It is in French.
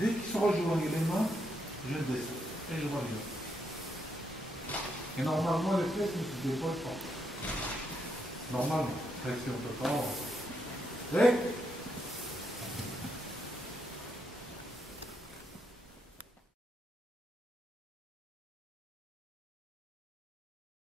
Dès qu'ils se rejoignent les mains, je descends et je reviens. Et normalement, les pièces ne se dévoilent pas. Normalement. Après, si on ne peut pas,